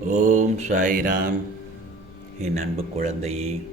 ஓம் சாய்ராம். என் அன்பு குழந்தையே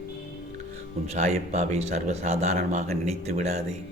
உன் சாயப்பாவை சர்வசாதாரணமாக நினைத்து விடாதே.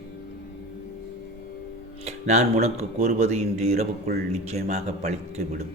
நான் உனக்கு கூறுவது இன்று இரவுக்குள் நிச்சயமாக பழித்து விடும்.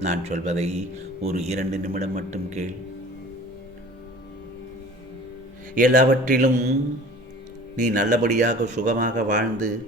நான் சொல்வதை ஒரு இரண்டு நிமிடம் மட்டும் கேள். எல்லாவற்றிலும் நீ நல்லபடியாக சுகமாக வாழ்ந்து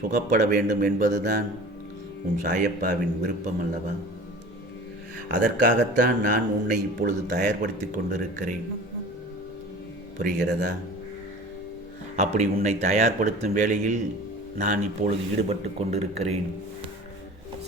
சுகப்பட வேண்டும் என்பதுதான் உன் சாயப்பாவின் விருப்பம் அல்லவா? அதற்காகத்தான் நான் உன்னை இப்பொழுது தயார்படுத்தி கொண்டிருக்கிறேன். புரிகிறதா? அப்படி உன்னை தயார்படுத்தும் வேளையில் நான் இப்பொழுது ஈடுபட்டு கொண்டிருக்கிறேன்.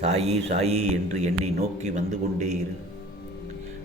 சாயி சாயி என்று என்னை நோக்கி வந்து கொண்டே இரு.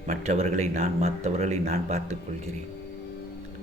மற்றவர்களை நான் மற்றவர்களை நான் பார்த்து கொள்கிறேன்.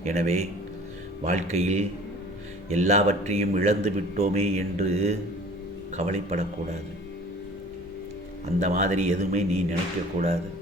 எனவே வாழ்க்கையில் எல்லாவற்றையும் இழந்து விட்டோமே என்று கவலைப்படக்கூடாது. அந்த மாதிரி எதுவுமே நீ நினைக்கக்கூடாது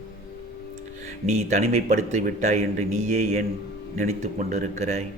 நீ தனிமைப்படுத்தி விட்டாய் என்று நீயே ஏன் நினைத்து கொண்டிருக்கிறாய்?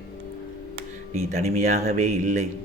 நீ தனிமையாகவே இல்லை.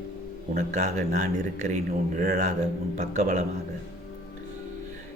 உனக்காக நான் இருக்கிறேன். உன் நிழலாக உன் பக்கபலமாக.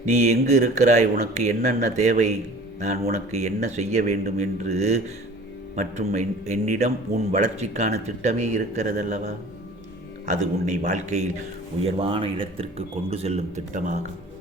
நீ எங்கு இருக்கிறாய்? உனக்கு என்னென்ன தேவை? நான் உனக்கு என்ன செய்ய வேண்டும் என்று மற்றும் என் என்னிடம் உன் வளர்ச்சிக்கான திட்டமே இருக்கிறதல்லவா? அது உன்னை வாழ்க்கையில் உயர்வான இடத்திற்கு கொண்டு செல்லும் திட்டமாகும்.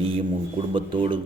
நீயும் உன் குடும்பத்தோடு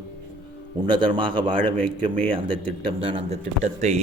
உன்னதமாக வாழ வைக்குமே. அந்த திட்டம்தான் அந்த திட்டத்தை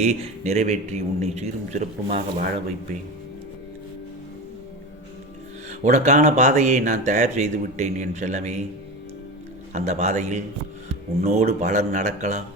நிறைவேற்றி உன்னை சீரும் சிறப்புமாக வாழ வைப்பேன். உனக்கான பாதையை நான் தயார் செய்து விட்டேன் என் செல்லமே. அந்த பாதையில் உன்னோடு பலர் நடக்கலாம்.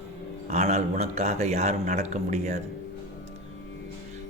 ஆனால் உனக்காக யாரும் நடக்க முடியாது.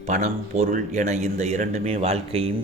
பணம் பொருள் என இந்த இரண்டுமே வாழ்க்கையின்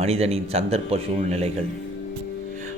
மனிதனின் சந்தர்ப்ப சூழ்நிலைகள்.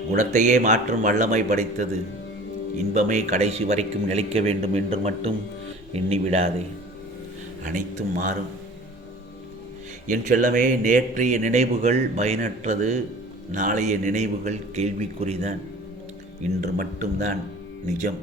குணத்தையே மாற்றும் வல்லமை படைத்தது. இன்பமே கடைசி வரைக்கும் நிலைக்க வேண்டும் என்று மட்டும் எண்ணிவிடாதே. அனைத்தும் மாறும். என் செல்லமே நேற்றைய நினைவுகள் பயனற்றது நாளைய நினைவுகள் கேள்விக்குறிதான். இன்று மட்டும்தான் நிஜம்.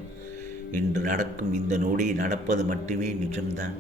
இன்று நடக்கும் இந்த நொடி நடப்பது மட்டுமே நிஜம்தான்.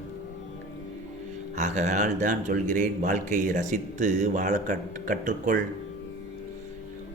ஆகையால் தான் சொல்கிறேன் வாழ்க்கையை ரசித்து வாழ கற் கற்றுக்கொள்.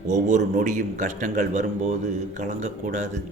ஒவ்வொரு நொடியும் கஷ்டங்கள் வரும்போது கலங்கக்கூடாது.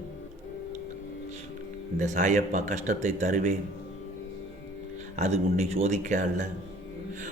இந்த சாயப்பா கஷ்டத்தை தருவேன். அது உன்னை சோதிக்க அல்ல.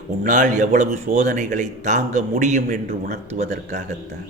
உன்னால் எவ்வளவு சோதனைகளை தாங்க முடியும் என்று உணர்த்துவதற்காகத்தான்.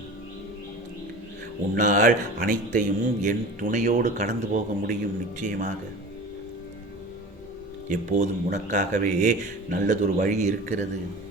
உன்னால் அனைத்தையும் என் துணையோடு கடந்து போக முடியும் நிச்சயமாக. எப்போதும் உனக்காகவே நல்லதொரு வழி இருக்கிறது.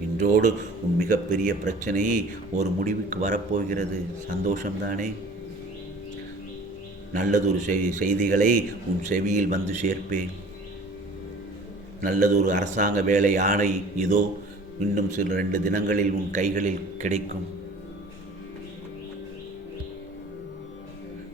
இன்றோடு உன் மிகப்பெரிய பிரச்சனையை ஒரு முடிவுக்கு வரப்போகிறது. சந்தோஷம்தானே? நல்லதொரு செய் செய்திகளை உன் செவியில் வந்து சேர்ப்பேன். நல்லதொரு அரசாங்க வேலை ஆணை இதோ இன்னும் சில ரெண்டு தினங்களில் உன் கைகளில் கிடைக்கும்.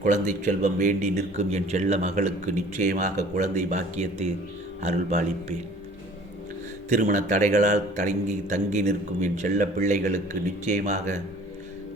குழந்தை செல்வம் வேண்டி நிற்கும் என் செல்ல மகளுக்கு நிச்சயமாக குழந்தை பாக்கியத்தை அருள்பாலிப்பேன். திருமண தடைகளால் தங்கி தங்கி நிற்கும் என் செல்ல பிள்ளைகளுக்கு நிச்சயமாக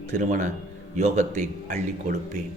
திருமண யோகத்தை அள்ளி கொடுப்பேன்.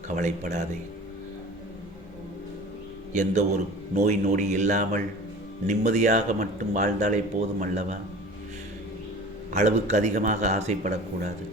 கவலைப்படாதே. எந்த ஒரு நோய் நொடி இல்லாமல் நிம்மதியாக மட்டும் வாழ்ந்தாலே போதும் அல்லவா? அளவுக்கு அதிகமாக ஆசைப்படக்கூடாது.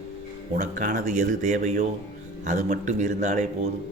உனக்கானது எது தேவையோ அது மட்டும் இருந்தாலே போதும்.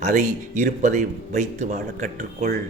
அதை இருப்பதை வைத்து வாழ கற்றுக்கொள்.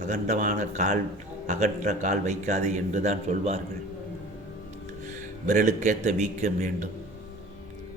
அகண்டமான கால் அகற்ற கால் வைக்காதே என்று தான் சொல்வார்கள். விரலுக்கேற்ற வீக்கம் வேண்டும்.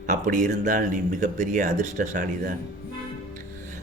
அப்படி இருந்தால் நீ மிகப்பெரிய அதிர்ஷ்டசாலிதான்.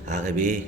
ஆகவே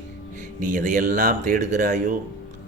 நீ எதையெல்லாம் தேடுகிறாயோ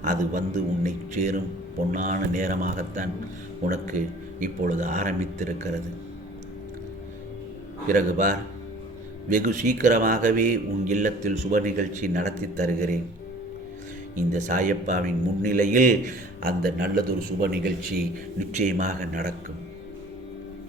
அது வந்து உன்னை சேரும் பொன்னான நேரமாகத்தான் உனக்கு இப்பொழுது ஆரம்பித்திருக்கிறது. பிறகு பார் வெகு சீக்கிரமாகவே உன் இல்லத்தில் சுப நிகழ்ச்சி நடத்தி தருகிறேன். இந்த சாயப்பாவின் முன்னிலையில் அந்த நல்லதொரு சுப நிகழ்ச்சி நிச்சயமாக நடக்கும்.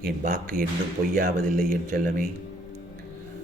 என் வாக்கு என்றும் பொய்யாவதில்லை என் செல்லமே.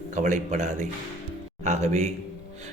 கவலைப்படாதே. ஆகவே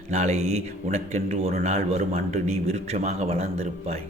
நாளை உனக்கென்று ஒரு நாள் வரும் அன்று நீ விருட்சமாக வளர்ந்திருப்பாய்.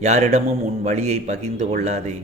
யாரிடமும் உன் வழியை பகிர்ந்து கொள்ளாதே.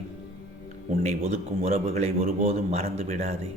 உன்னை ஒதுக்கும் உறவுகளை ஒருபோதும் மறந்து விடாதே.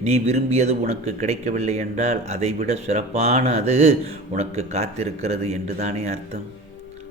நீ விரும்பியது உனக்கு கிடைக்கவில்லை என்றால் அதைவிட சிறப்பான அது உனக்கு காத்திருக்கிறது என்றுதானே அர்த்தம்.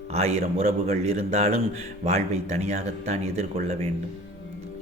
ஆயிரம் உறவுகள் இருந்தாலும் வாழ்வை தனியாகத்தான் எதிர்கொள்ள வேண்டும்.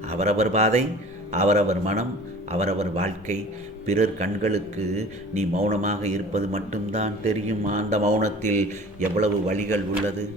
அவரவர் பாதை அவரவர் மனம் அவரவர் வாழ்க்கை. பிறர் கண்களுக்கு நீ மௌனமாக இருப்பது மட்டும்தான் தெரியும். அந்த மௌனத்தில் எவ்வளவு வழிகள் உள்ளது?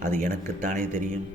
அது எனக்குத்தானே தெரியும்.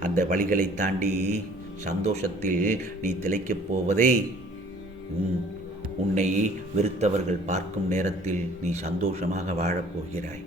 அந்த வழிகளை தாண்டி சந்தோஷத்தில் நீ திளைக்கப் போவதே உன் உன்னை வெறுத்தவர்கள் பார்க்கும் நேரத்தில் நீ சந்தோஷமாக வாழப் போகிறாய்.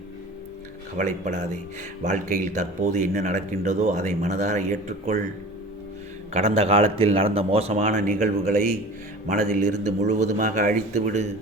கவலைப்படாதே. வாழ்க்கையில் தற்போது என்ன நடக்கின்றதோ அதை மனதார ஏற்றுக்கொள். கடந்த காலத்தில் நடந்த மோசமான நிகழ்வுகளை மனதில் இருந்து முழுவதுமாக அழித்துவிடு.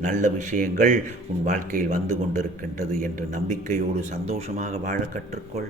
நல்ல விஷயங்கள் உன் வாழ்க்கையில் வந்து கொண்டிருக்கின்றது என்ற நம்பிக்கையோடு சந்தோஷமாக வாழ கற்றுக்கொள்.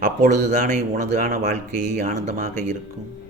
அப்பொழுதுதானே உனதான வாழ்க்கையை ஆனந்தமாக இருக்கும்.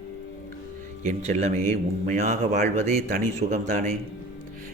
என் செல்லமே உண்மையாக வாழ்வதே தனி சுகம்தானே?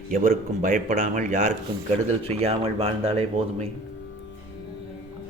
எவருக்கும் பயப்படாமல் யாருக்கும் கெடுதல் செய்யாமல் வாழ்ந்தாலே போதுமே.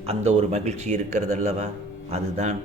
அந்த ஒரு மகிழ்ச்சி இருக்கிறதல்லவா? அதுதான்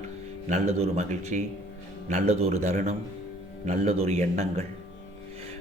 நல்லதொரு மகிழ்ச்சி நல்லதொரு தருணம் நல்லதொரு எண்ணங்கள்.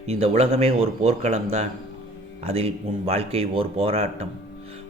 இந்த உலகமே ஒரு போர்க்களம்தான். அதில் உன் வாழ்க்கை ஓர் போராட்டம்.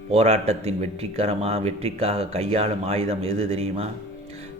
போராட்டத்தின் வெற்றிகரமாக வெற்றிக்காக கையாளும் ஆயுதம் எது தெரியுமா?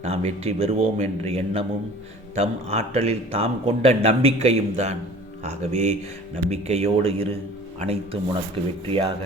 நாம் வெற்றி பெறுவோம் என்ற எண்ணமும் தம் ஆற்றலில் தாம் கொண்ட நம்பிக்கையும் தான். ஆகவே நம்பிக்கையோடு இரு. அனைத்தும் உனக்கு வெற்றியாக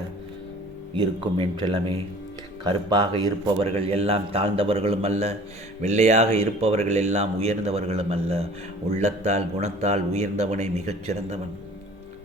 இருக்கும் என்றெல்லாமே. கருப்பாக இருப்பவர்கள் எல்லாம் தாழ்ந்தவர்களும் அல்ல. வெள்ளையாக இருப்பவர்கள் எல்லாம் உயர்ந்தவர்களும் அல்ல. உள்ளத்தால் குணத்தால் உயர்ந்தவனை மிகச் சிறந்தவன்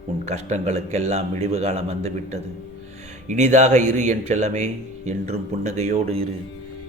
உன் கஷ்டங்களுக்கெல்லாம் விடிவு காலம் வந்துவிட்டது. இனிதாக இரு என்றெல்லாமே. என்றும் புன்னகையோடு இரு.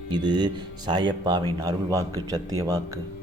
இது சாயப்பாவின் அருள்வாக்கு சத்திய வாக்கு